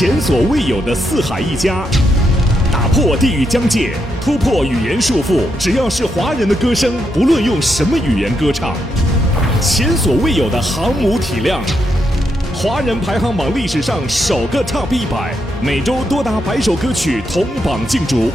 前所未有的四海一家，打破地域疆界，突破语言束缚。只要是华人的歌声，不论用什么语言歌唱，前所未有的航母体量。华人排行榜历史上首个 Top 一百，每周多达百首歌曲同榜竞逐。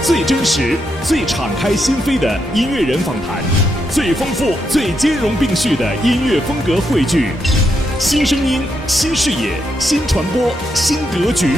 最真实、最敞开心扉的音乐人访谈，最丰富、最兼容并蓄的音乐风格汇聚，新声音、新视野、新传播、新格局，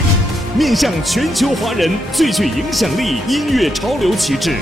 面向全球华人最具影响力音乐潮流旗帜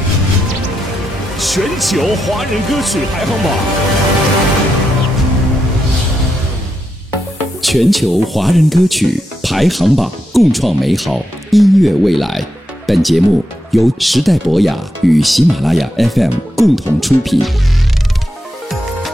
——全球华人歌曲排行榜。全球华人歌曲排行榜，共创美好音乐未来。本节目由时代博雅与喜马拉雅 FM 共同出品。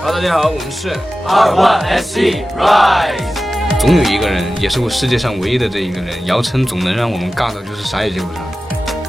Hello，大家好，我们是二万 SC Rise。总有一个人，也是我世界上唯一的这一个人，姚琛，总能让我们尬到就是啥也接不上。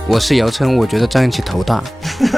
我是姚琛，我觉得张雁琪头大。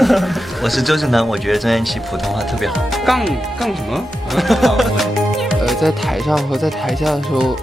我是周震南，我觉得张雁琪普通话特别好。杠杠什么？呃，在台上和在台下的时候，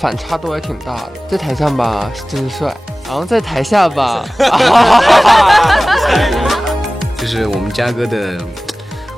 反差都还挺大的。在台上吧，是真帅。然后在台下吧，就是我们嘉哥的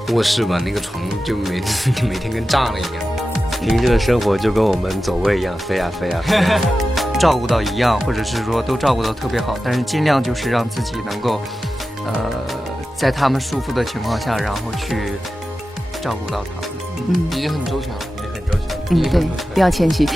卧室吧，那个床就每 每天跟炸了一样。平时的生活就跟我们走位一样，飞呀飞呀飞。照顾到一样，或者是说都照顾到特别好，但是尽量就是让自己能够，呃，在他们舒服的情况下，然后去照顾到他们。嗯，已经很周全了，也很周全。嗯，对，不要谦虚。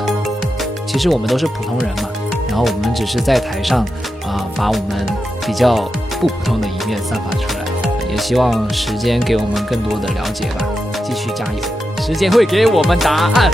其实我们都是普通人嘛。然后我们只是在台上，啊，把我们比较不普通的一面散发出来，也希望时间给我们更多的了解吧，继续加油，时间会给我们答案。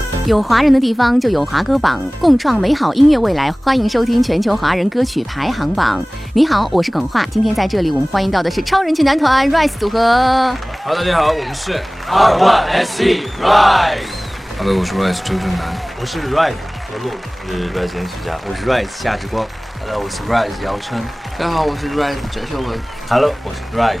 有华人的地方就有华歌榜，共创美好音乐未来。欢迎收听全球华人歌曲排行榜。你好，我是耿化。今天在这里，我们欢迎到的是超人气男团 Rise 组合。Hello，大家好，我们是 R1SC Rise。Hello，我是 Rise 周震南。我是 Rise 何璐。我是 Rise 严许佳。我是 Rise 夏之光。Hello，我是 Rise 姚琛。大家好，我是 Rise 翟秀文。Hello，我是 Rise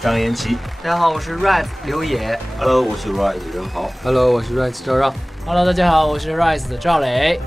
张延琪。大家好，我是 Rise 刘野。Hello，我是 Rise 任豪。Hello，我是 Rise 赵让。Hello，大家好，我是 Rise 的赵磊。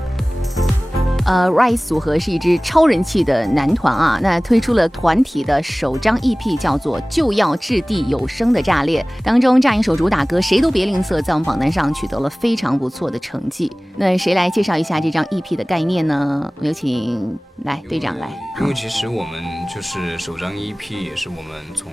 呃，Rise 组合是一支超人气的男团啊，那推出了团体的首张 EP，叫做《就要掷地有声》的炸裂当中，这样一首主打歌《谁都别吝啬》在我们榜单上取得了非常不错的成绩。那谁来介绍一下这张 EP 的概念呢？有请来队长来。因为其实我们就是首张 EP，也是我们从。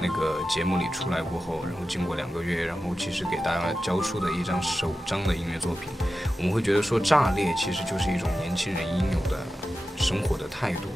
那个节目里出来过后，然后经过两个月，然后其实给大家交出的一张首张的音乐作品，我们会觉得说炸裂其实就是一种年轻人应有的生活的态度。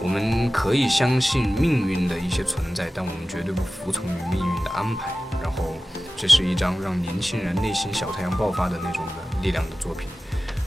我们可以相信命运的一些存在，但我们绝对不服从于命运的安排。然后这是一张让年轻人内心小太阳爆发的那种的力量的作品。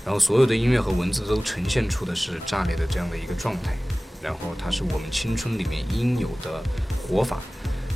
然后所有的音乐和文字都呈现出的是炸裂的这样的一个状态。然后它是我们青春里面应有的活法，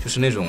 就是那种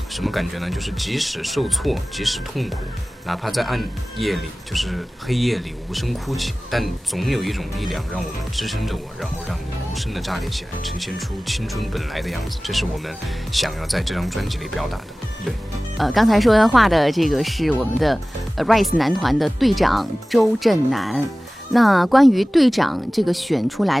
什么感觉呢？就是即使受挫，即使痛苦，哪怕在暗夜里，就是黑夜里无声哭泣，但总有一种力量让我们支撑着我，然后让你无声的炸裂起来，呈现出青春本来的样子。这是我们想要在这张专辑里表达的。对，呃，刚才说话的这个是我们的 Rise 男团的队长周震南。那关于队长这个选出来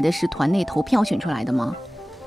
的是团内投票选出来的吗？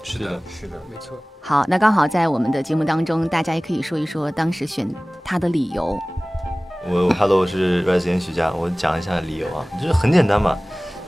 是的，是的，没错。好，那刚好在我们的节目当中，大家也可以说一说当时选他的理由。我，Hello，我是 Rise 严许佳，我讲一下理由啊，就是很简单嘛。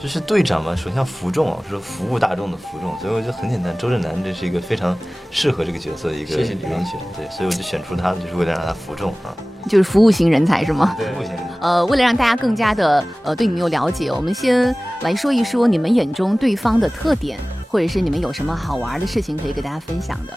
就是队长嘛，首先要服众啊，是服务大众的服众，所以我觉得很简单。周震南这是一个非常适合这个角色的一个人选，对，所以我就选出他，就是为了让他服众啊。就是服务型人才是吗？服务型。呃，为了让大家更加的呃对你们有了解，我们先来说一说你们眼中对方的特点，或者是你们有什么好玩的事情可以给大家分享的。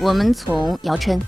我们从姚琛。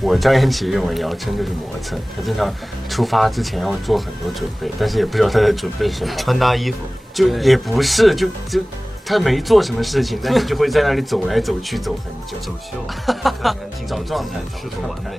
我张延琪认为姚琛就是磨蹭，他经常出发之前要做很多准备，但是也不知道他在准备什么。穿搭衣服。就也不是，就就他没做什么事情，但是就会在那里走来走去，走很久。走秀，找状态，试图完美。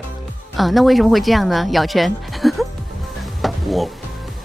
啊，那为什么会这样呢？姚琛，我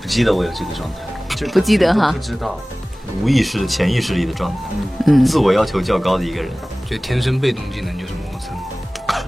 不记得我有这个状态，就不记得哈，不知道。无意识、潜意识里的状态，嗯。自我要求较高的一个人，就天生被动技能就是磨蹭，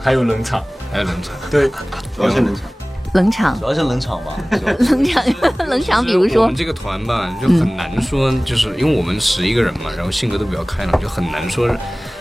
还有冷场，还有冷场，对，主要是冷场，冷场主，要是冷场吧。冷场，冷场，比如说我们，这个团吧，就很难说，就是因为我们十一个人嘛，然后性格都比较开朗，就很难说，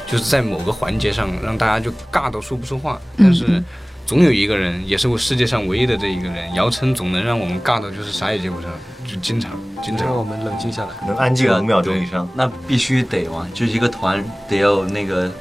就是在某个环节上让大家就尬到说不出话。但是总有一个人，也是我世界上唯一的这一个人，姚琛总能让我们尬到就是啥也接不上，就经常经常让我们冷静下来。能安静五秒钟以上。那必须得嘛，就是一个团得要那个。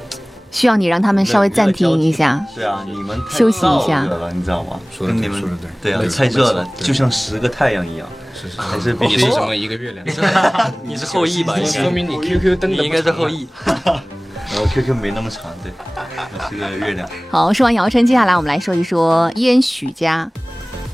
需要你让他们稍微暂停一下。是啊，你们休息一下了，你知道吗？说的对跟你们说的对对啊，太热了，就像十个太阳一样。是是还是必须你是什么一个月亮？你是后羿吧？说明你 QQ 登的应该是后羿。然后 QQ 没那么长，对，我是个月亮。好，说完姚晨，接下来我们来说一说燕许佳。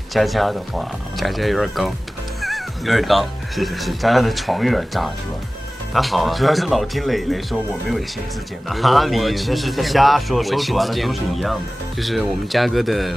佳佳的话，佳佳有点高，有点高，是是是，佳佳的床有点炸，是吧？还好啊主。要是老听磊磊说我没有亲自见过，哪里？那是他瞎说，我收拾完了都是一样的。就是我们嘉哥的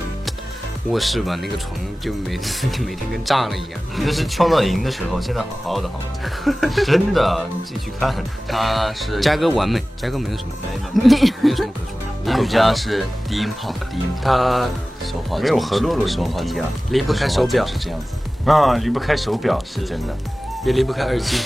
卧室吧，那个床就每 每天跟炸了一样。那是创造营的时候，现在好好的好吗？真的，你自己去看。他是嘉哥完美，嘉哥没有什么，没没有没有什么可说的。瑜伽是低音炮，低音炮。他说话没有何洛洛说话低啊，离不开手表是这样子。啊，离不开手表是真的。也离不开耳机。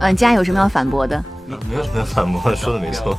嗯，佳有什么要反驳的？没有什么要反驳，说的没错。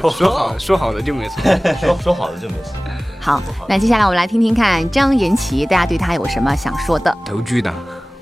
说好说好的就没错，说说好的就没错。好，那接下来我们来听听看张延琪，大家对他有什么想说的？头巨大。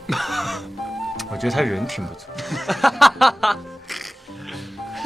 我觉得他人挺不错。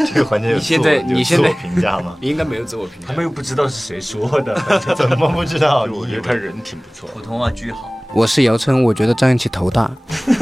这个环节有你现在自我你现在有自我评价吗？你应该没有自我评价。他们又不知道是谁说的，怎么不知道？我觉得他人挺不错。普通话巨好。我是姚琛，我觉得张延琪头大。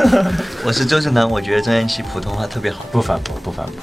我是周震南，我觉得张延琪普通话特别好。不反驳，不反驳。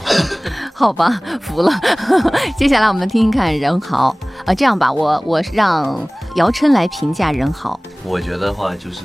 好吧，服了。接下来我们听听看任豪。啊，这样吧，我我让姚琛来评价任豪。我觉得话就是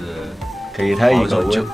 给他一个就就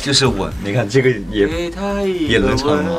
就是稳。你看这个也给他一也能唱吗？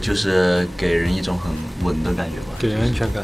就是给人一种很稳的感觉吧，给人安全感。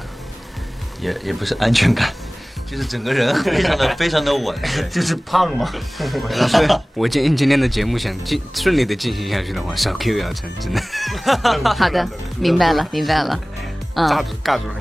也也不是安全感，就是整个人 非常的非常的稳。就是胖嘛。所以 我建议今天的节目想进顺利的进行下去的话，少 Q 姚晨，真的。好的，明白了，明白了。嗯，尬住尬住了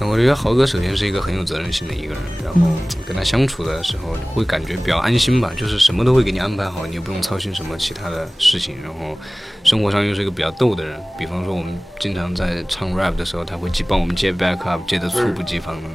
有。我觉得豪哥首先是一个很有责任心的一个人，然后跟他相处的时候会感觉比较安心吧，就是什么都会给你安排好，你也不用操心什么其他的事情。然后生活上又是一个比较逗的人，比方说我们经常在唱 rap 的时候，他会接帮我们接 back up，接的猝不及防的。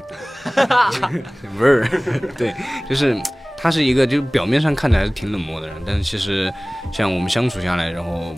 味儿，对，就是他是一个就是表面上看起来是挺冷漠的人，但是其实像我们相处下来，然后。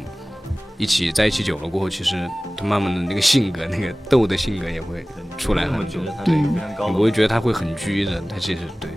一起在一起久了过后，其实他慢慢的那个性格，那个逗的性格也会出来很多。对，你不会觉得他会很拘着，他其实对。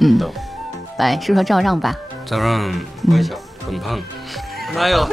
嗯，来说说赵让吧。赵让嗯很胖，哪有？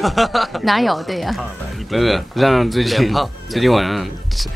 哪有？对呀、没有没有，让让最近最近晚上吃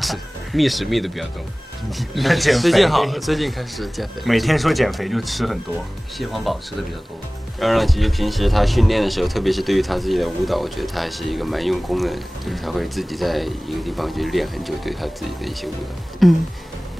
吃 觅食觅的比较多。那减肥最近好了，最近开始减肥。每天说减肥就吃很多，蟹黄堡吃的比较多。让让其实平时他训练的时候，特别是对于他自己的舞蹈，我觉得他还是一个蛮用功的人，就是他会自己在一个地方去练很久，对他自己的一些舞蹈。嗯，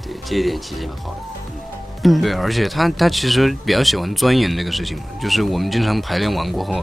对这一点其实蛮好的。嗯，对，而且他他其实比较喜欢钻研这个事情嘛，就是我们经常排练完过后，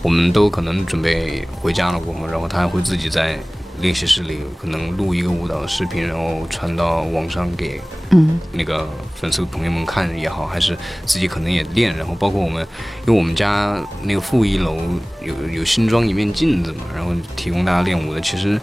我们都可能准备回家了过后，然后他还会自己在练习室里可能录一个舞蹈的视频，然后传到网上给嗯那个粉丝朋友们看也好，还是自己可能也练，然后包括我们，因为我们家那个负一楼有有新装一面镜子嘛，然后提供大家练舞的。其实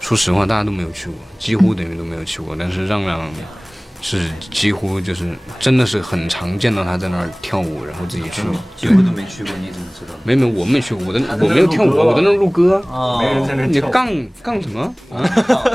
说实话，大家都没有去过，几乎等于都没有去过，但是让让是几乎就是真的是很常见到他在那儿跳舞，然后自己去。几乎都没去过，你怎么知道？没没，我没去过，我在我没有跳舞，我在那儿录歌。啊没人在那儿。你杠杠什么？啊？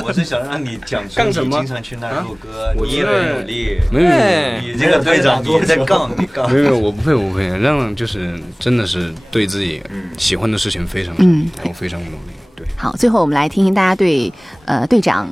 我是想让你讲出么你经常去那儿录歌，我你也很努力。没有没有。你这个队长，你也在杠，你杠。没有没有，我不配，我不配。让让就是真的是对自己喜欢的事情非常嗯然后非常努力。对，好，最后我们来听听大家对呃队长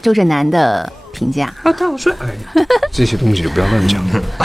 周震南的评价。啊，他好帅！哎呀，这些东西就不要乱讲。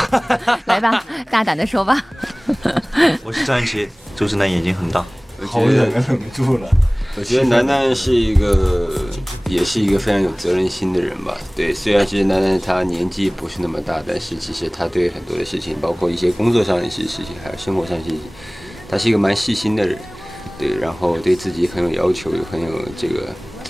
来吧，大胆的说吧。我是张雨绮，周震南眼睛很大。好忍，忍不住了。我觉得楠楠是一个也是一个非常有责任心的人吧。对，虽然其实楠楠她年纪不是那么大，但是其实她对很多的事情，包括一些工作上的一些事情，还有生活上的事情，她是一个蛮细心的人。对，然后对自己很有要求，又很有这个，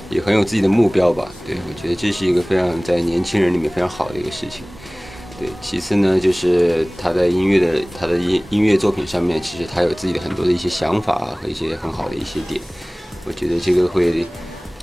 也很有自己的目标吧。对，我觉得这是一个非常在年轻人里面非常好的一个事情。对，其次呢，就是他在音乐的他的音音乐作品上面，其实他有自己的很多的一些想法和一些很好的一些点。我觉得这个会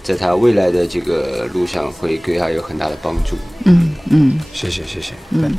在他未来的这个路上会对他有很大的帮助。嗯嗯，谢谢谢谢。嗯。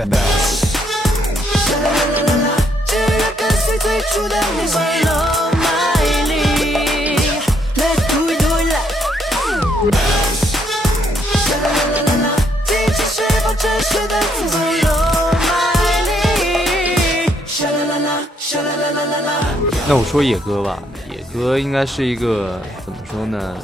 那我说野哥吧，野哥应该是一个怎么说呢？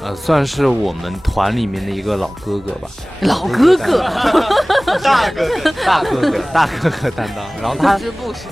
呃，算是我们团里面的一个老哥哥吧。老哥哥，大哥哥，大哥哥，大哥哥担当。然后他不是不行，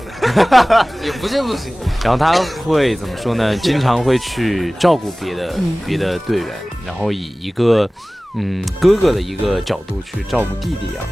也不是不行。然后他会怎么说呢？经常会去照顾别的别的队员，然后以一个嗯哥哥的一个角度去照顾弟弟啊。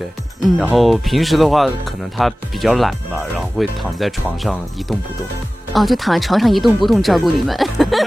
对，嗯。然后平时的话，可能他比较懒吧，然后会躺在床上一动不动。哦，就躺在床上一动不动照顾你们。不是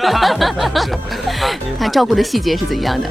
不是，他照顾的细节是怎样的？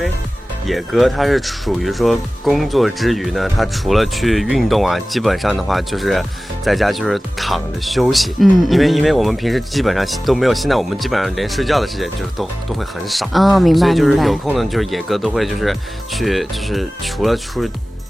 野哥他是属于说工作之余呢，他除了去运动啊，基本上的话就是在家就是躺着休息。嗯，因为因为我们平时基本上都没有，现在我们基本上连睡觉的时间就是都都会很少。哦，明白所以就是有空呢，就是野哥都会就是去就是除了出。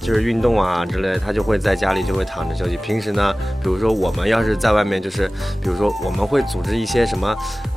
就是运动啊之类，他就会在家里就会躺着休息。平时呢，比如说我们要是在外面，就是比如说我们会组织一些什么，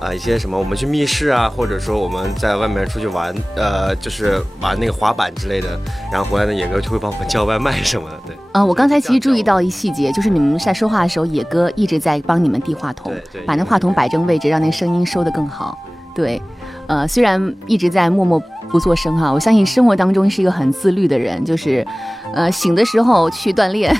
啊一些什么，我们去密室啊，或者说我们在外面出去玩，呃，就是玩那个滑板之类的。然后回来呢，野哥就会帮我们叫外卖什么的。对。啊，我刚才其实注意到一细节，就是你们在说话的时候，野哥一直在帮你们递话筒，把那话筒摆正位置，让那声音收得更好。对。呃，虽然一直在默默不作声哈，我相信生活当中是一个很自律的人，就是，呃，醒的时候去锻炼，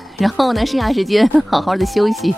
然后呢，剩下时间好好的休息，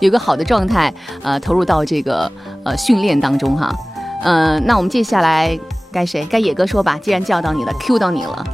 有个好的状态，呃，投入到这个呃训练当中哈。嗯，那我们接下来该谁？该野哥说吧，既然叫到你了，Q 到你了，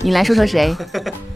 你来说说谁？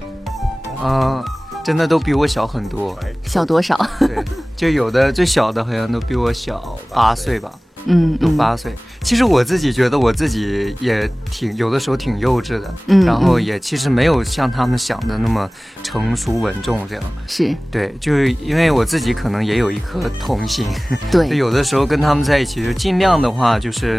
啊，真的都比我小很多，小多少？对，就有的最小的好像都比我小八岁吧。嗯，有八岁。其实我自己觉得我自己也挺有的时候挺幼稚的，嗯，然后也其实没有像他们想的那么成熟稳重这样。是对，就是因为我自己可能也有一颗童心，对，有的时候跟他们在一起就尽量的话就是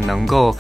能够。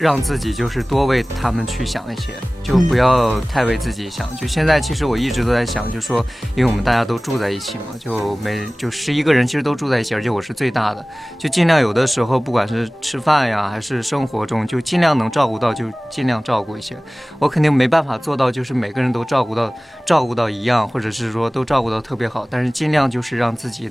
让自己就是多为他们去想一些，就不要太为自己想。就现在，其实我一直都在想，就说，因为我们大家都住在一起嘛，就每就十一个人，其实都住在一起，而且我是最大的，就尽量有的时候，不管是吃饭呀，还是生活中，就尽量能照顾到，就尽量照顾一些。我肯定没办法做到，就是每个人都照顾到，照顾到一样，或者是说都照顾到特别好，但是尽量就是让自己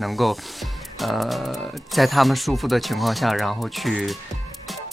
能够，呃，在他们舒服的情况下，然后去。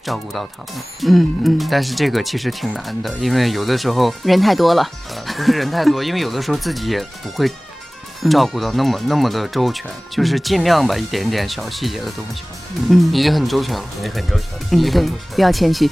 照顾到他们，嗯嗯，但是这个其实挺难的，因为有的时候人太多了，呃，不是人太多，因为有的时候自己也不会照顾到那么那么的周全，就是尽量吧，一点点小细节的东西吧，嗯，已经很周全了，已经很周全了，嗯，对，不要谦虚。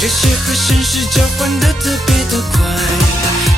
这些和现实交换的特别的快，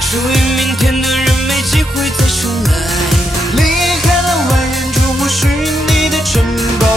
属于明天的人没机会再重来，离开了万人瞩目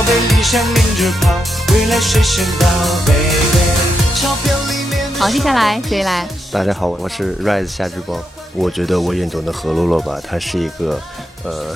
被理想拎着跑，未来谁先到？Baby，钞票里面。好，接下来谁来？大家好，我是 Rise 夏之光。我觉得我眼中的何洛洛吧，他是一个，呃，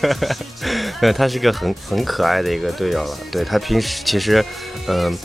呃，他是一个很很可爱的一个队友了。对他平时其实，嗯。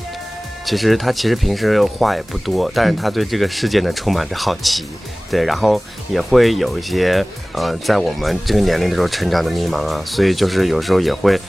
其实他其实平时话也不多，但是他对这个世界呢充满着好奇，对，然后也会有一些呃，在我们这个年龄的时候成长的迷茫啊，所以就是有时候也会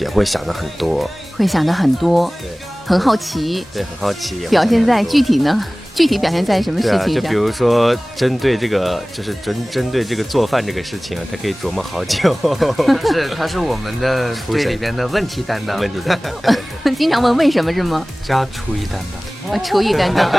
也会想的很多，会想的很多，对，很好奇，对，很好奇，表现在具体呢？具体表现在什么事情上？就比如说，针对这个，就是针针对这个做饭这个事情啊，他可以琢磨好久。不是他是我们的队里边的问题担当，问题担当，经常问为什么是吗？加厨艺担当，厨艺担当。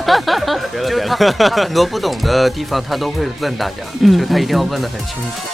就是他他很多不懂的地方，他都会问大家，就他一定要问的很清楚。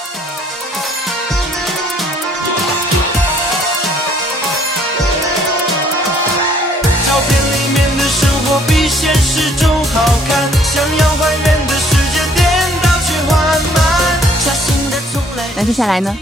始终好看。想要还原的世界颠倒却缓慢，傻心的从来。那接下来呢？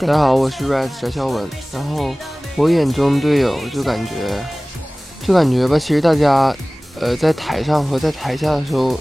大家好，我是 Red 翟潇闻。然后我眼中队友就感觉，就感觉吧，其实大家，呃，在台上和在台下的时候，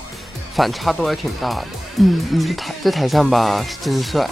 反差都还挺大的。嗯嗯。在台在台上吧是真帅，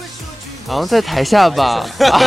好像在台下吧，好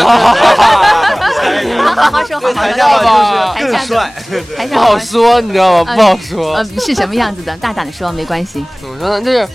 好说，好好台说。下吧台下的台下不好说，你知道吗？不好说。呃，是什么样子的？大胆的说，没关系。怎么说呢？就是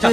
就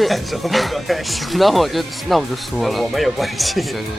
是，那我就那我就说了，我们有关系。行行行，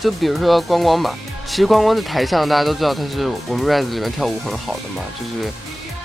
就比如说光光吧，其实光光在台上大家都知道他是我们 Rise 里面跳舞很好的嘛，就是。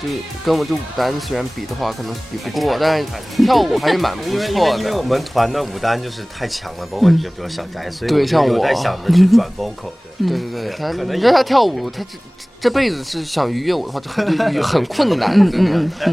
就是跟我这舞担虽然比的话，可能比不过，但是跳舞还是蛮不错的。为因为我们团的舞担就是太强了，包括就比如小翟，所以对，我在想着去转 vocal 对对对，他你知道他跳舞，他这这辈子是想愉悦我的话，就很 很困难，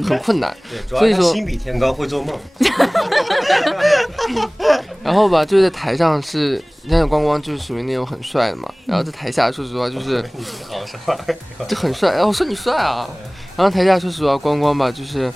很困难所以说，心比天高，会做梦。然后吧，就是在台上是，你像光光就是属于那种很帅的嘛，然后在台下说实话就是 好帅，就很帅。哎，我说你帅啊，然后台下说实话光光吧就是。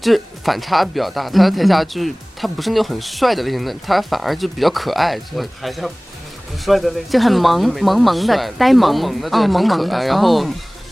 就是反差比较大，他在台下就是他不是那种很帅的类型的，他反而就比较可爱。就是台下不帅的类型，就很萌萌萌的，呆萌萌的，哦，萌萌的。然后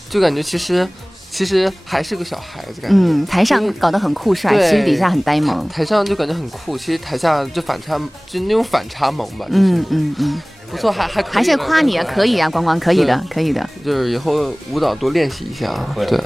就感觉其实其实还是个小孩子感觉。嗯，台上搞得很酷帅，其实底下很呆萌。台上就感觉很酷，其实台下就反差，就那种反差萌吧。嗯嗯嗯，不错，还还还是夸你啊，可以啊，光光可以的，可以的。就是以后舞蹈多练习一下，对。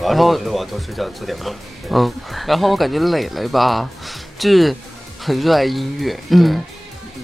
然后我觉得我要多睡觉，做点梦。嗯，然后我感觉磊磊吧，就是很热爱音乐，对，嗯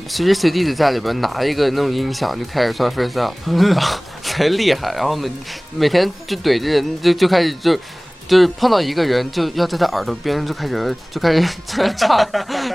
随时随地的在里边拿一个那种音响就开始算 freestyle，然后贼厉害，然后每每天就怼着人就就开始就。就是碰到一个人，就要在他耳朵边就开始就开始在唱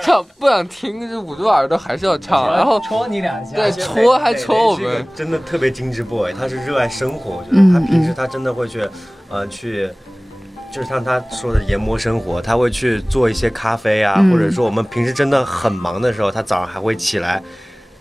唱，不想听就捂住耳朵还是要唱，然后戳你两下，对，戳还戳我们，真的特别精致 boy，他是热爱生活，我觉得他平时他真的会去，呃，去。就是像他说的研磨生活，他会去做一些咖啡啊，嗯。或者说我们平时真的很忙的时候，他早上还会起来，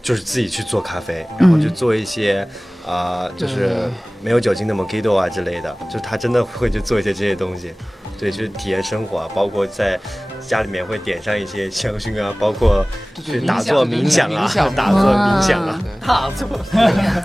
就是自己去做咖啡，然后嗯去做一些，呃，就是没有酒精的 mojito 啊之类的，就他真的会去做一些这些东西，对，去体验生活啊，包括在家里面会点上一些香薰啊，包括去打坐 冥想啊，打坐冥想啊，打坐。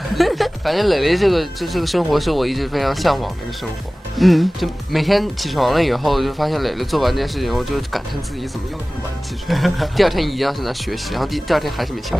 反正磊磊这个这这个生活是我一直非常向往的一个生活。嗯，就每天起床了以后，就发现磊磊做完这件事情以后，就感叹自己怎么又这么晚起床。第二天一样是在学习，然后第第二天还是没起来。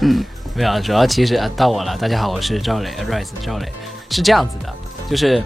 嗯，没有，主要其实啊到我了。大家好，我是赵磊，Rise 赵磊，是这样子的，就是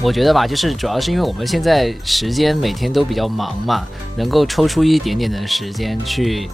我觉得吧，就是主要是因为我们现在时间每天都比较忙嘛，能够抽出一点点的时间去。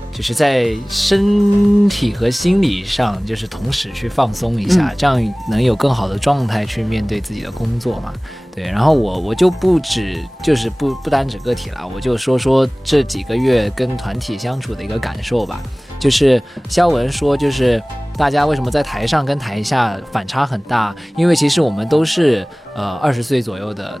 就是在身体和心理上，就是同时去放松一下，嗯这样能有更好的状态去面对自己的工作嘛。对，然后我我就不止就是不不单指个体了，我就说说这几个月跟团体相处的一个感受吧。就是肖文说，就是大家为什么在台上跟台下反差很大？因为其实我们都是呃二十岁左右的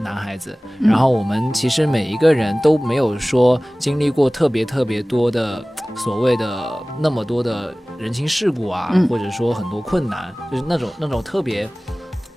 男孩子，嗯然后我们其实每一个人都没有说经历过特别特别多的所谓的那么多的人情世故啊，嗯或者说很多困难，就是那种那种特别。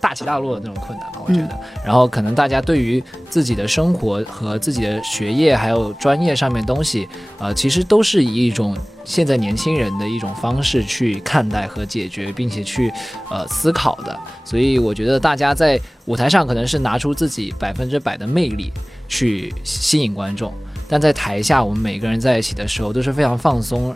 大起大落的那种困难吧，我觉得。然后可能大家对于自己的生活和自己的学业还有专业上面东西，呃，其实都是以一种现在年轻人的一种方式去看待和解决，并且去呃思考的。所以我觉得大家在舞台上可能是拿出自己百分之百的魅力去吸引观众。但在台下，我们每个人在一起的时候都是非常放松，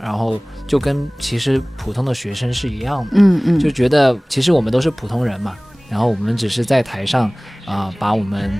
然后就跟其实普通的学生是一样的，嗯嗯。就觉得其实我们都是普通人嘛，然后我们只是在台上啊、把我们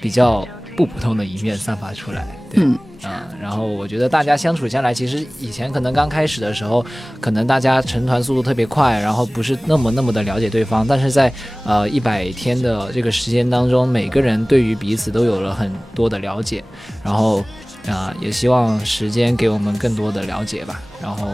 比较不普通的一面散发出来，对，嗯啊、然后我觉得大家相处下来，其实以前可能刚开始的时候，可能大家成团速度特别快，然后不是那么那么的了解对方，但是在呃一百天的这个时间当中，每个人对于彼此都有了很多的了解，然后啊、也希望时间给我们更多的了解吧，然后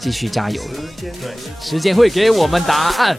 继续加油，对时间会给我们答案。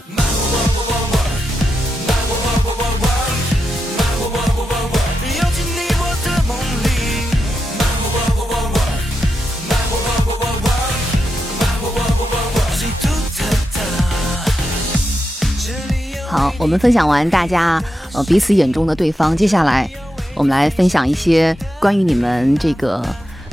我们分享完大家呃彼此眼中的对方。接下来，我们来分享一些关于你们这个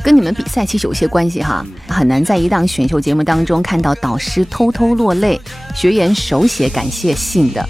跟你们比赛其实有些关系哈。很难在一档选秀节目当中看到导师偷偷落泪，学员手写感谢信的。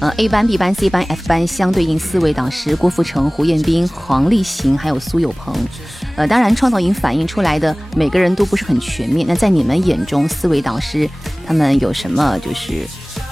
呃，A 班、B 班、C 班、F 班相对应四位导师：郭富城、胡彦斌、黄立行，还有苏有朋。呃，当然，创造营反映出来的每个人都不是很全面。那在你们眼中，四位导师他们有什么就是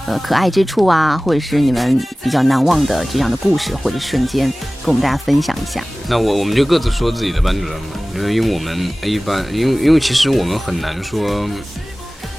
呃可爱之处啊，或者是你们比较难忘的这样的故事或者瞬间，跟我们大家分享一下。那我我们就各自说自己的班主任吧，因为因为我们 A 班，因为因为其实我们很难说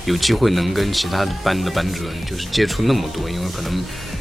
有机会能跟其他的班的班主任就是接触那么多，因为可能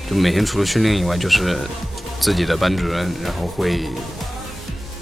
就每天除了训练以外，就是自己的班主任，然后会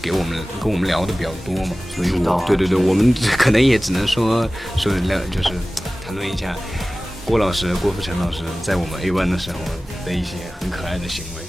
给我们跟我们聊的比较多嘛，所以我对对对，我们可能也只能说说聊就是谈论一下郭老师、郭富城老师在我们 A 班的时候的一些很可爱的行为。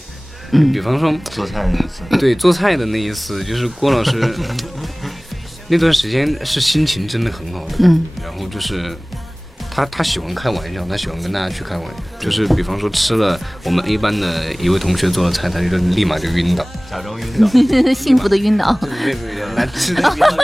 嗯，比方说做菜那一次，对做菜的那一次，就是郭老师 那段时间是心情真的很好的，嗯，然后就是他他喜欢开玩笑，他喜欢跟大家去开玩笑，就是比方说吃了我们 A 班的一位同学做的菜，他就立马就晕倒，假装晕倒，幸福的晕倒。对对对，难吃的 晕倒。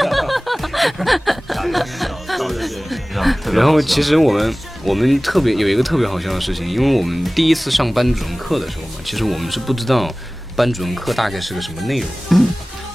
然后其实我们我们特别有一个特别好笑的事情，因为我们第一次上班主任课的时候嘛，其实我们是不知道班主任课大概是个什么内容。嗯。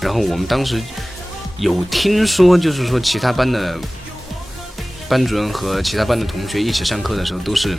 然后我们当时有听说，就是说其他班的班主任和其他班的同学一起上课的时候，都是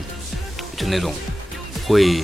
就那种会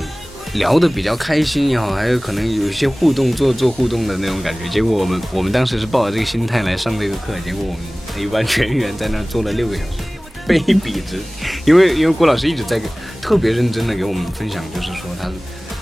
聊得比较开心也好，还有可能有一些互动做做互动的那种感觉。结果我们我们当时是抱着这个心态来上这个课，结果我们一班全员在那儿坐了六个小时。被笔直，因为因为郭老师一直在特别认真的给我们分享，就是说他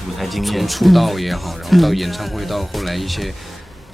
舞台经验，从出道也好，然后到演唱会，到后来一些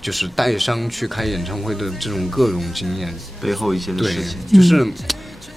就是带伤去开演唱会的这种各种经验，背后一些事情，就是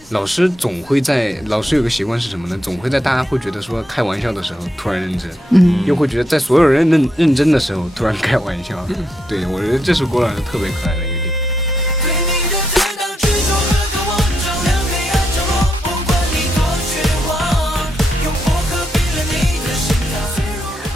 老师总会在老师有个习惯是什么呢？总会在大家会觉得说开玩笑的时候突然认真，嗯。又会觉得在所有人认认真的时候突然开玩笑，嗯。对我觉得这是郭老师特别可爱的一个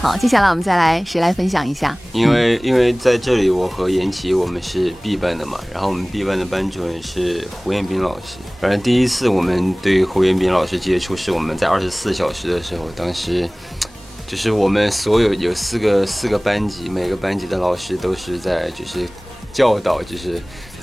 好，接下来我们再来谁来分享一下？因为因为在这里，我和严琦我们是 B 班的嘛，然后我们 B 班的班主任是胡彦斌老师。反正第一次我们对胡彦斌老师接触是我们在二十四小时的时候，当时 就是我们所有有四个四个班级，每个班级的老师都是在就是教导，就是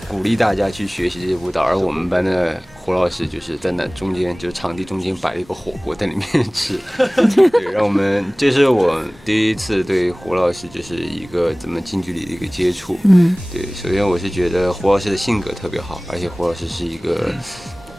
鼓励大家去学习这些舞蹈，而我们班的胡老师就是在那中间，就是场地中间摆了一个火锅在里面 吃，对，让我们这是我第一次对胡老师就是一个怎么近距离的一个接触，嗯，对，首先我是觉得胡老师的性格特别好，而且胡老师是一个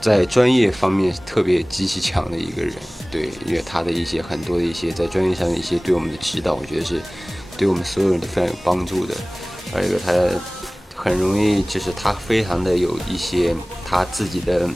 在专业方面特别极其强的一个人，对，因为他的一些很多的一些在专业上的一些对我们的指导，我觉得是对我们所有人都非常有帮助的，还有一个他很容易就是他非常的有一些他自己的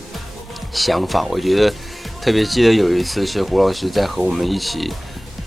想法，我觉得特别记得有一次是胡老师在和我们一起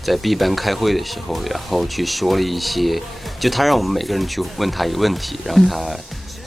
在 B 班开会的时候，然后去说了一些，就他让我们每个人去问他一个问题，让他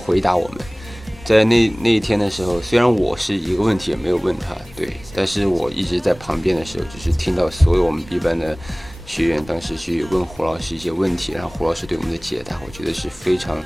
回答我们。在那那一天的时候，虽然我是一个问题也没有问他，对，但是我一直在旁边的时候，就是听到所有我们 B 班的学员当时去问胡老师一些问题，然后胡老师对我们的解答，我觉得是非常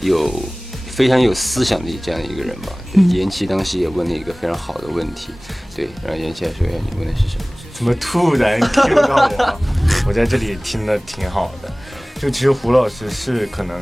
有非常有思想的这样一个人吧。对，延期当时也问了一个非常好的问题，对，然后延期来说一下你问的是什么？怎么突然 Q 到我？我在这里听的挺好的。就其实胡老师是可能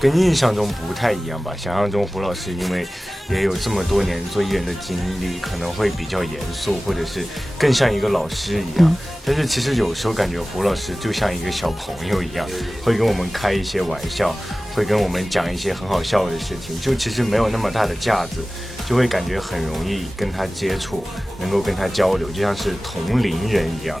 跟印象中不太一样吧，想象中胡老师因为也有这么多年做艺人的经历，可能会比较严肃，或者是更像一个老师一样。但是其实有时候感觉胡老师就像一个小朋友一样，会跟我们开一些玩笑，会跟我们讲一些很好笑的事情，就其实没有那么大的架子，就会感觉很容易跟他接触，能够跟他交流，就像是同龄人一样。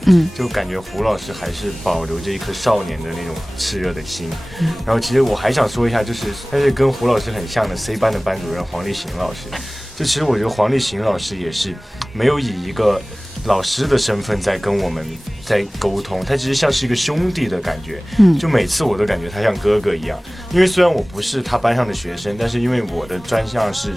嗯，就感觉胡老师还是保留着一颗少年的那种炽热的心。嗯然后其实我还想说一下，就是他是跟胡老师很像的 C 班的班主任黄立行老师。就其实我觉得黄立行老师也是没有以一个老师的身份在跟我们在沟通，他其实像是一个兄弟的感觉。嗯就每次我都感觉他像哥哥一样。因为虽然我不是他班上的学生，但是因为我的专项是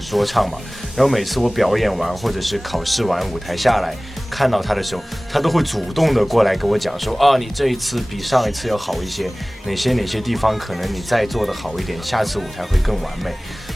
说唱嘛，然后每次我表演完或者是考试完舞台下来，看到他的时候，他都会主动的过来跟我讲说啊，你这一次比上一次要好一些，哪些哪些地方可能你再做的好一点，下次舞台会更完美。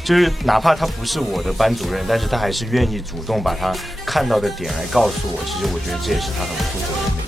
就是哪怕他不是我的班主任，但是他还是愿意主动把他看到的点来告诉我。其实我觉得这也是他很负责任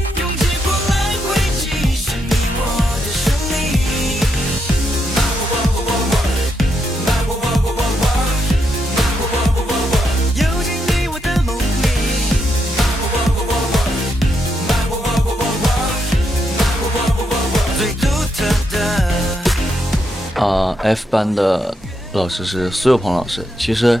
f 班的老师是苏有朋老师。其实，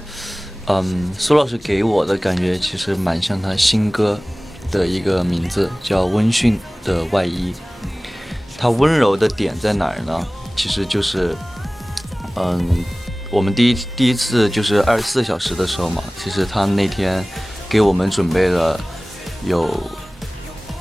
嗯，苏老师给我的感觉其实蛮像他新歌的一个名字，叫《温驯的外衣》。他温柔的点在哪儿呢？其实就是，嗯，我们第一第一次就是二十四小时的时候嘛，其实他那天给我们准备了有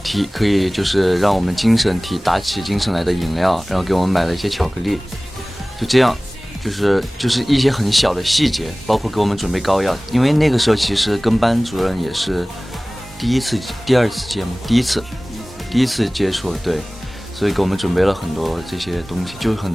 提可以就是让我们精神提打起精神来的饮料，然后给我们买了一些巧克力，就这样，就是就是一些很小的细节，包括给我们准备膏药，因为那个时候其实跟班主任也是第一次、第二次见嘛，第一次，第一次接触，对，所以给我们准备了很多这些东西，就很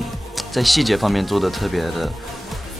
在细节方面做的特别的，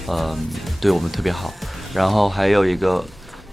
嗯、对我们特别好。然后还有一个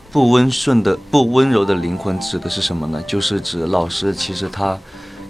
不温顺的、不温柔的灵魂指的是什么呢？就是指老师其实他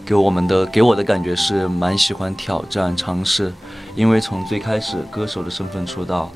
给我们的给我的感觉是蛮喜欢挑战、尝试，因为从最开始歌手的身份出道，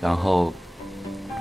然后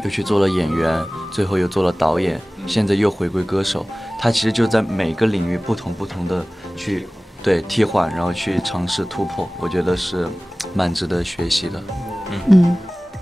又去做了演员，最后又做了导演，现在又回归歌手。他其实就在每个领域不同不同的去对替换，然后去尝试突破，我觉得是蛮值得学习的。嗯，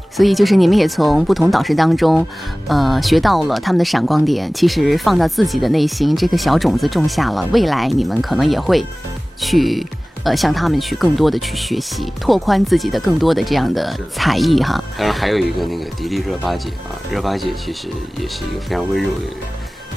所以就是你们也从不同导师当中，呃，学到了他们的闪光点，其实放到自己的内心，这个小种子种下了，未来你们可能也会去。呃，向他们去更多的去学习，拓宽自己的更多的这样的才艺哈。当然还有一个那个迪丽热巴姐啊，热巴姐其实也是一个非常温柔的人。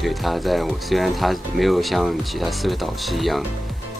对她在我虽然她没有像其他四个导师一样，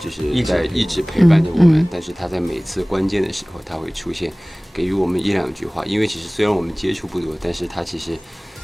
就是一直在一直陪伴着我们，嗯嗯但是他在每次关键的时候，他会出现，给予我们一两句话。因为其实虽然我们接触不多，但是他其实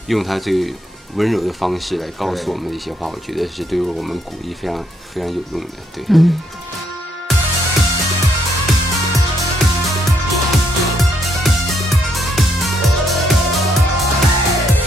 用他最温柔的方式来告诉我们的一些话，我觉得是对于我们鼓励非常非常有用的。对，嗯。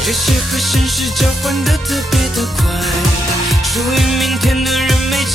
热血和现实交换的特别的快，属于明天的人没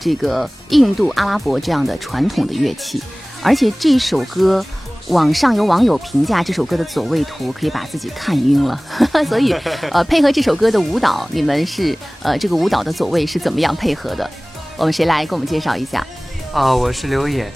这个印度、阿拉伯这样的传统的乐器，而且这首歌。网上有网友评价这首歌的走位图可以把自己看晕了，所以呃配合这首歌的舞蹈，你们是呃这个舞蹈的走位是怎么样配合的？我们谁来给我们介绍一下？啊，我是刘野。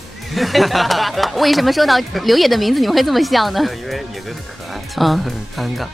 为什么说到刘野的名字你们会这么笑呢？因为野哥很可爱，嗯，很尴尬，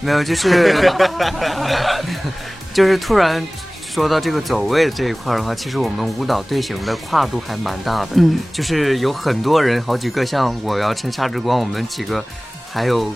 没有，就是就是突然说到这个走位这一块儿的话，其实我们舞蹈队形的跨度还蛮大的，嗯，就是有很多人，好几个，像我要趁夏之光，我们几个，还有。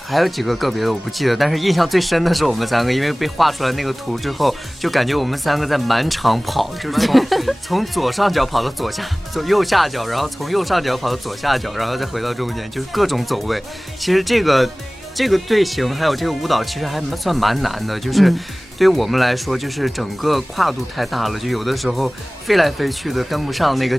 还有几个个别的我不记得，但是印象最深的是我们三个，因为被画出来那个图之后，就感觉我们三个在满场跑，就是从 从左上角跑到左下左右下角，然后从右上角跑到左下角，然后再回到中间，就是各种走位。其实这个这个队形还有这个舞蹈，其实还蛮算蛮难的，就是。嗯对于我们来说，就是整个跨度太大了，就有的时候飞来飞去的跟不上那个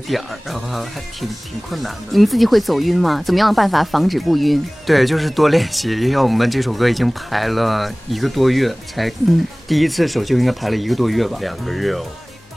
点儿，然后还挺挺困难的。你们自己会走晕吗？怎么样办法防止不晕？对，就是多练习，因为我们这首歌已经排了一个多月，才嗯第一次首秀应该排了一个多月吧，两个月哦。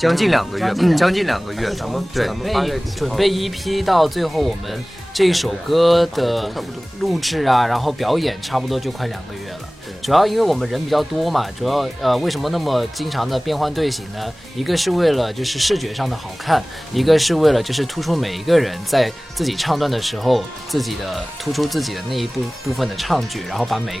将近两个月将近两个月。咱们对准备准备一批到最后，我们这首歌的录制啊，然后表演差不多就快两个月了。主要因为我们人比较多嘛，主要呃为什么那么经常的变换队形呢？一个是为了就是视觉上的好看，一个是为了就是突出每一个人在自己唱段的时候，自己的突出自己的那一部部分的唱句，然后把每一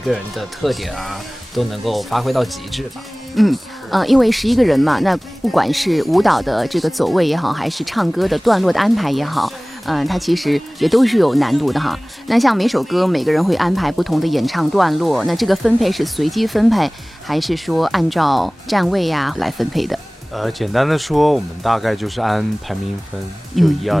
个人的特点啊都能够发挥到极致吧。嗯，呃，因为十一个人嘛，那不管是舞蹈的这个走位也好，还是唱歌的段落的安排也好，嗯、它其实也都是有难度的哈。那像每首歌，每个人会安排不同的演唱段落，那这个分配是随机分配，还是说按照站位呀、来分配的？呃，简单的说，我们大概就是按排名分，就嗯一二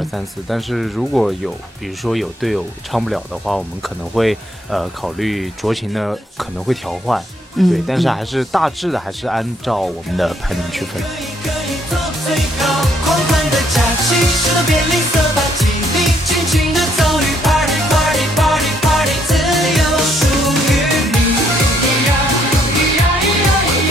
嗯三四。但是如果有，比如说有队友唱不了的话，我们可能会呃考虑酌情的可能会调换，嗯对。但是嗯还是大致的还是按照我们的排名去分。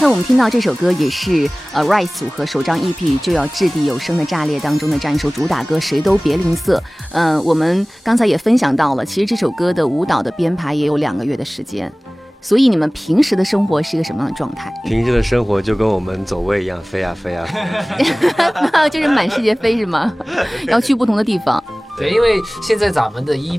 那我们听到这首歌也是呃 Rise 组合首张 EP 就要掷地有声的炸裂当中的这样一首主打歌《谁都别吝啬》。呃、我们刚才也分享到了，其实这首歌的舞蹈的编排也有两个月的时间。所以你们平时的生活是一个什么样的状态？平时的生活就跟我们走位一样，飞啊飞啊飞啊。就是满世界飞是吗？要去不同的地方。对，因为现在咱们的一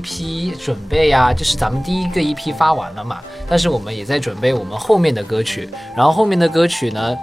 批准备呀、就是咱们第一个一批发完了嘛，但是我们也在准备我们后面的歌曲，然后后面的歌曲呢，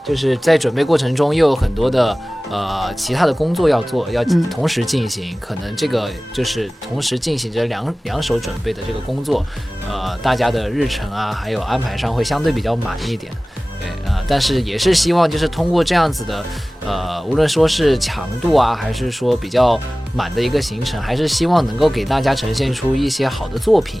就是在准备过程中又有很多的呃其他的工作要做，要嗯同时进行，可能这个就是同时进行着两两手准备的这个工作，呃，大家的日程啊还有安排上会相对比较满一点。对，呃，但是也是希望就是通过这样子的，呃，无论说是强度啊，还是说比较满的一个行程，还是希望能够给大家呈现出一些好的作品。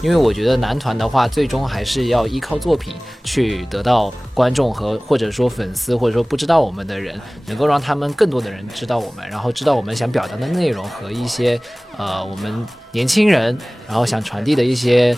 因为我觉得男团的话，最终还是要依靠作品去得到观众和或者说粉丝，或者说不知道我们的人，能够让他们更多的人知道我们，然后知道我们想表达的内容和一些呃我们年轻人然后想传递的一些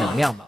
能量吧。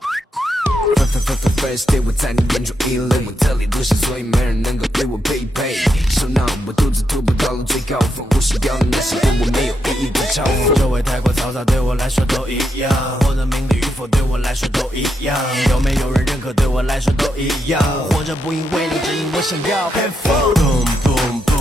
First day 我在你眼中异类，我特立独行，所以没人能够对我匹配。受难，我独自突破到了最高峰，呼吸掉了那些对我没有意义的嘲讽。周围太过嘈杂，对我来说都一样。获得名利与否，对我来说都一样。有没有人认可，对我来说都一样。我活着不因为你，只因我想要 fun。Boom boom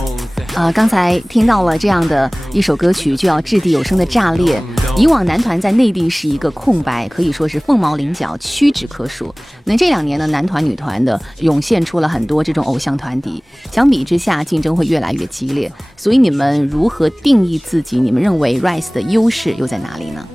boom。啊、刚才听到了这样的一首歌曲，就要掷地有声的炸裂。以往男团在内地是一个空白，可以说是凤毛麟角，屈指可数。那这两年呢，男团、女团的涌现出了很多这种偶像团体，相比之下，竞争会越来越激烈。所以你们如何定义自己？你们认为 Rise 的优势又在哪里呢？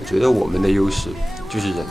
我觉得我们的优势就是人。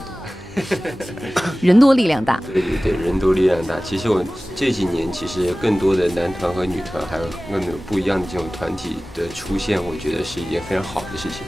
人多力量大。对对对，人多力量大。其实我这几年其实更多的男团和女团，还有更有不一样的这种团体的出现，我觉得是一件非常好的事情。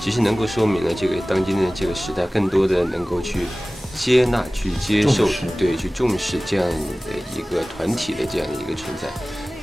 其实能够说明了这个当今的这个时代，更多的能够去接纳、去接受，对，去重视这样的一个团体的这样的一个存在。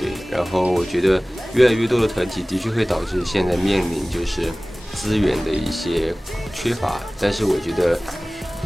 对，然后我觉得越来越多的团体的确会导致现在面临就是资源的一些缺乏，但是我觉得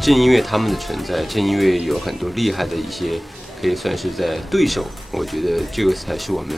正因为他们的存在，正因为有很多厉害的一些可以算是在对手，我觉得这个才是我们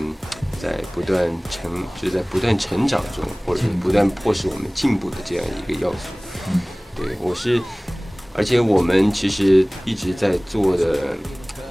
在不断成，就在不断成长中，或者是不断迫使我们进步的这样一个要素。对我是，而且我们其实一直在做的，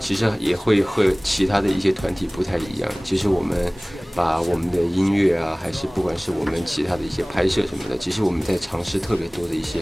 其实也会和其他的一些团体不太一样。其实我们把我们的音乐啊，还是不管是我们其他的一些拍摄什么的，其实我们在尝试特别多的一些，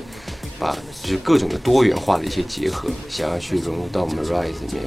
把就是各种的多元化的一些结合，想要去融入到我们 Rise 里面。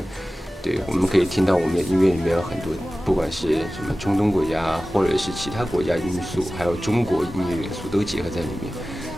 对，我们可以听到我们的音乐里面有很多，不管是什么中东国家，或者是其他国家因素，还有中国音乐元素都结合在里面。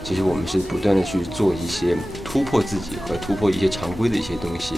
其实我们是不断的去做一些突破自己和突破一些常规的一些东西，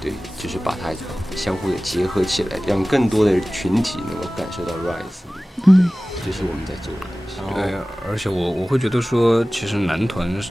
对，就是把它相互的结合起来，让更多的群体能够感受到 Rise。嗯，这是我们在做的东西。对，而且我我会觉得说，其实男团是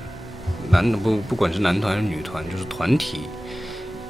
男不不管是男团还是女团，就是团体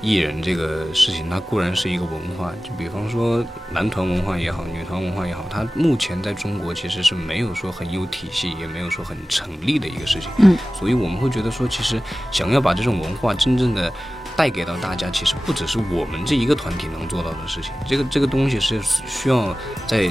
艺人这个事情，它固然是一个文化，就比方说男团文化也好，女团文化也好，它目前在中国其实是没有说很有体系，也没有说很成立的一个事情。嗯，所以我们会觉得说，其实想要把这种文化真正的带给到大家，其实不只是我们这一个团体能做到的事情。这个这个东西是需要在，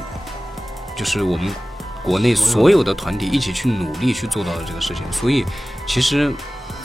就是我们国内所有的团体一起去努力去做到的这个事情。所以，其实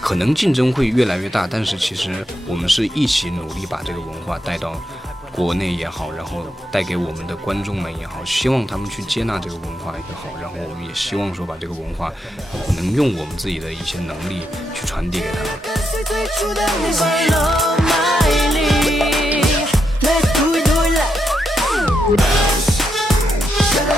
可能竞争会越来越大，但是其实我们是一起努力把这个文化带到国内也好，然后带给我们的观众们也好，希望他们去接纳这个文化也好，然后我们也希望说把这个文化能用我们自己的一些能力去传递给他们。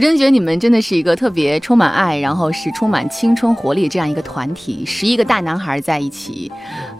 我真的觉得你们真的是一个特别充满爱，然后是充满青春活力这样一个团体，十一个大男孩在一起，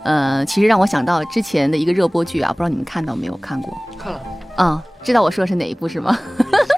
呃，其实让我想到之前的一个热播剧啊，不知道你们看到没有？看过？看了。嗯，知道我说的是哪一部是吗？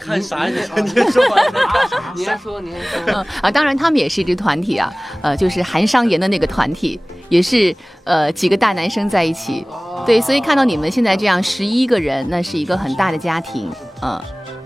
看啥？你你说啥，你先说，你先说。嗯啊，当然他们也是一支团体啊，呃，就是韩商言的那个团体，也是呃几个大男生在一起，对，所以看到你们现在这样十一个人，那是一个很大的家庭，嗯，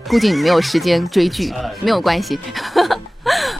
估计你没有时间追剧，没有关系，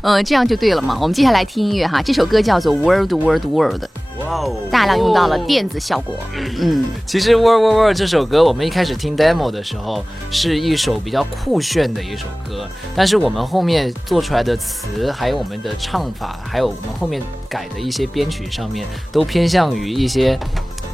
嗯，这样就对了嘛。我们接下来听音乐哈，这首歌叫做《World World World》，哇哦，大量用到了电子效果，嗯，其实《World World World》这首歌，我们一开始听 demo 的时候，是一首比较酷炫的一首歌，但是我们后面做出来的词，还有我们的唱法，还有我们后面改的一些编曲上面，都偏向于一些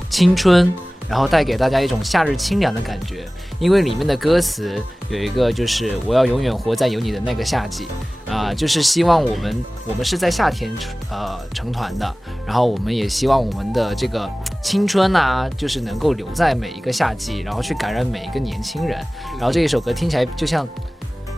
青春，然后带给大家一种夏日清凉的感觉。因为里面的歌词有一个就是我要永远活在有你的那个夏季，啊、就是希望我们我们是在夏天呃成团的，然后我们也希望我们的这个青春啊，就是能够留在每一个夏季，然后去感染每一个年轻人。然后这一首歌听起来就像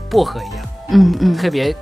薄荷一样，嗯嗯，特别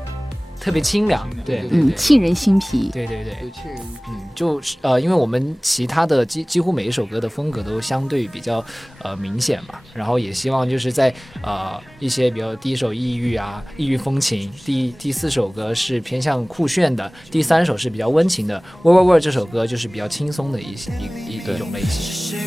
特别清凉，对，嗯，沁人心脾，对对对，有气人。嗯，就是呃，因为我们其他的几几乎每一首歌的风格都相对比较呃明显嘛，然后也希望就是在呃一些比如第一首异域啊，异域风情，第第四首歌是偏向酷炫的，第三首是比较温情的，《Word》这首歌就是比较轻松的一些一一一种类型。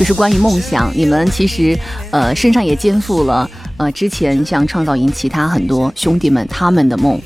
就是关于梦想，你们其实呃身上也肩负了呃之前像创造营其他很多兄弟们他们的梦，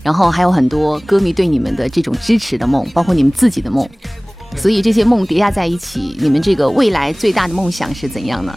然后还有很多歌迷对你们的这种支持的梦，包括你们自己的梦，所以这些梦叠加在一起，你们这个未来最大的梦想是怎样呢？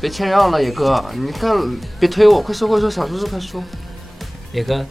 别谦让了，野哥，你看，别推我，快说快说，想说就快说。野哥，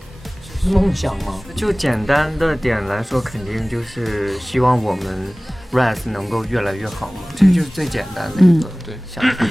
梦想吗？就简单的点来说，肯定就是希望我们 Rise 能够越来越好嘛，这就是最简单的一个对想法。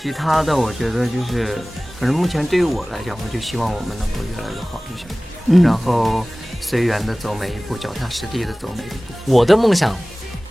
其他的，我觉得就是，反正目前对于我来讲，我就希望我们能够越来越好就行。嗯然后随缘的走每一步，脚踏实地的走每一步。我的梦想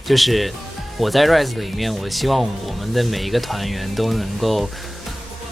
就是我在 Rise 里面，我希望我们的每一个团员都能够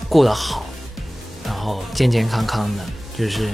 过得好，然后健健康康的，就是。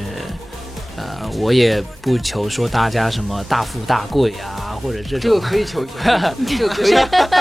呃，我也不求说大家什么大富大贵啊，或者这种这个可以求一求，这个可以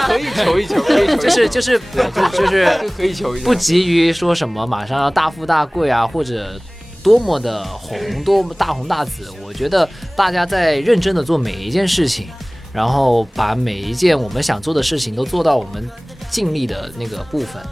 可以求一求，可以求一求就是就是对就就是可以求一求不急于说什么马上要大富大贵啊，或者多么的红，多么大红大紫。我觉得大家在认真的做每一件事情，然后把每一件我们想做的事情都做到我们尽力的那个部分。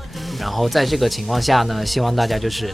然后在这个情况下呢，希望大家就是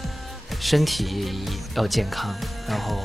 身体要健康，然后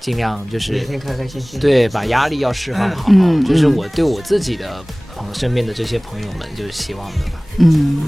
尽量就是每天开开心心。对，把压力要释放好，嗯这是我对我自己的朋身边的这些朋友们就是希望的吧。嗯，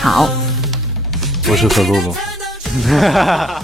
好，我是何洛洛。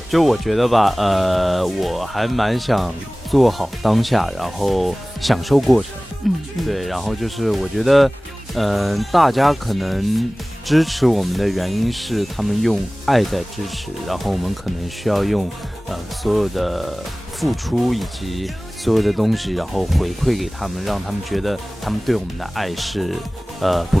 就我觉得吧，呃，我还蛮想做好当下，然后享受过程。嗯，对，然后就是我觉得，嗯、大家可能支持我们的原因是他们用爱在支持，然后我们可能需要用呃所有的付出以及所有的东西，然后回馈给他们，让他们觉得他们对我们的爱是呃不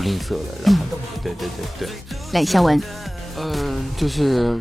吝啬的。然后，对对对对。来，肖文，嗯，就是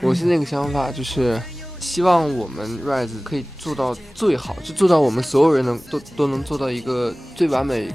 我是那个想法，就是希望我们 Rise 可以做到最好，就做到我们所有人能都都能做到一个最完美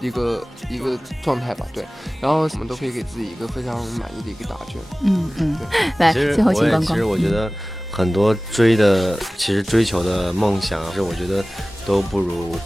一个一个状态吧。对，然后我们都可以给自己一个非常满意的一个答卷。嗯嗯，来，其实最后请我也光光。其实我觉嗯得很多追的，其实追求的梦想，是我觉得都不如。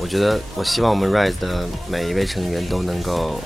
我觉得我希望我们 Rise 的每一位成员都能够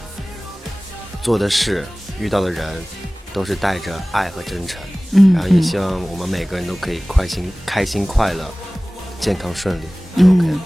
做的事、遇到的人，都是带着爱和真诚。嗯然后也嗯希望我们每个人都可以开心、开心、快乐、健康、顺利。嗯，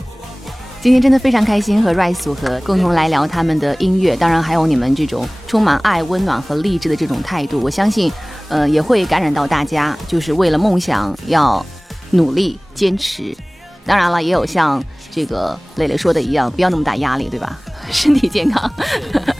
今天真的非常开心和 Rise 组合共同来聊他们的音乐，当然还有你们这种充满爱、温暖和励志的这种态度，我相信，呃，也会感染到大家，就是为了梦想要努力坚持。当然了，也有像这个磊磊说的一样，不要那么大压力，对吧？身体健康。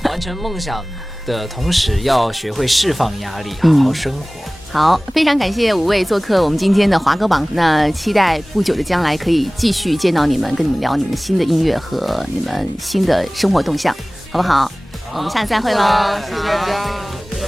完成梦想的同时，要学会释放压力，好嗯好生活。好，非常感谢五位做客我们今天的华歌榜。那期待不久的将来可以继续见到你们，跟你们聊你们新的音乐和你们新的生活动向，好不好？我们下次再会喽，谢谢大家，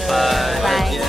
拜拜。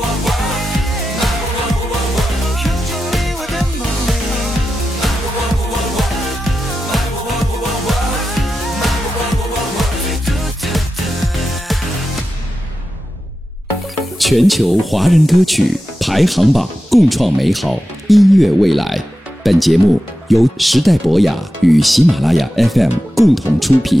全球华人歌曲排行榜，共创美好音乐未来。本节目由时代博雅与喜马拉雅 FM 共同出品。